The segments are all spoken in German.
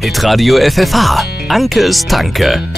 Hitradio FFH. Ankes Tanke.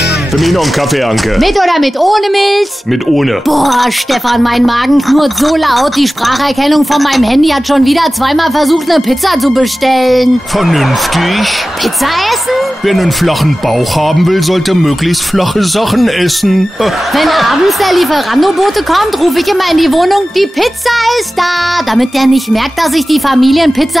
Für mich noch einen Kaffee, Anke. Mit oder mit ohne Milch? Mit ohne. Boah, Stefan, mein Magen knurrt so laut. Die Spracherkennung von meinem Handy hat schon wieder zweimal versucht, eine Pizza zu bestellen. Vernünftig. Pizza essen? Wer einen flachen Bauch haben will, sollte möglichst flache Sachen essen. Wenn abends der Lieferandobote kommt, rufe ich immer in die Wohnung, die Pizza ist da, damit der nicht merkt, dass ich die Familienpizza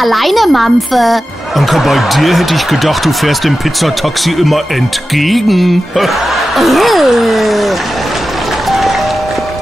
alleine mampfe. Anka, bei dir hätte ich gedacht, du fährst dem Pizzataxi immer entgegen.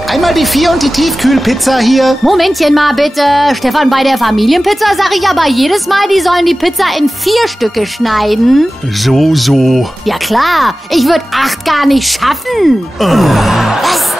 Einmal die vier und die Tiefkühlpizza hier. Momentchen mal bitte. Stefan, bei der Familienpizza sage ich aber jedes Mal, die sollen die Pizza in vier Stücke schneiden. So, so. Ja klar, ich würde acht gar nicht schaffen. Was denn? Ja,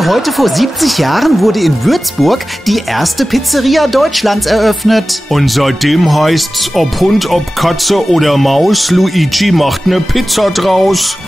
also heute vor 70 Jahren wurde in Würzburg die erste Pizzeria Deutschlands eröffnet. Und seitdem heißt's, ob Hund, ob Katze oder Maus, Luigi macht ne Pizza draus.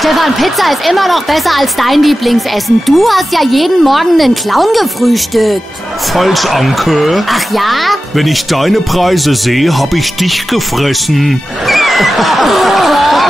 Stefan, Pizza ist immer noch besser als dein Lieblingsessen. Du hast ja jeden Morgen einen Clown gefrühstückt. Falsch, Anke. Ach ja? Wenn ich deine Preise sehe, hab ich dich gefressen. Oh,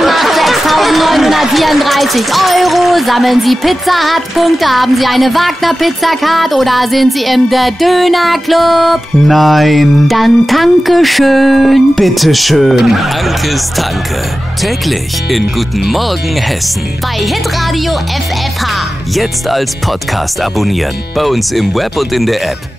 mach 6994 30 Euro, sammeln Sie Pizza Hut Punkte, haben Sie eine Wagner Pizza Card oder sind Sie im The Döner Club? Nein. Dann danke schön. Bitte schön. Ankes Tanke. Täglich in Guten Morgen Hessen. Bei Hitradio FFH. Jetzt als Podcast abonnieren. Bei uns im Web und in der App